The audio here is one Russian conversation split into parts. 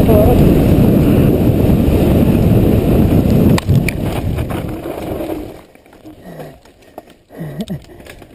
Три поворота.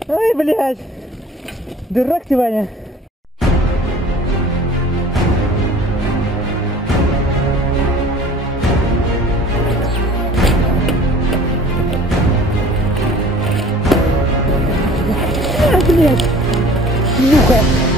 Ой, блядь! Дурак ты, Ваня! блядь! Нюхай!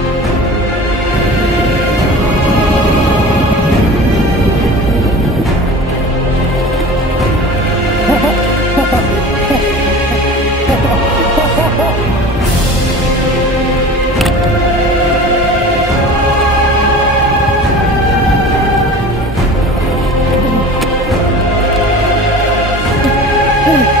呜。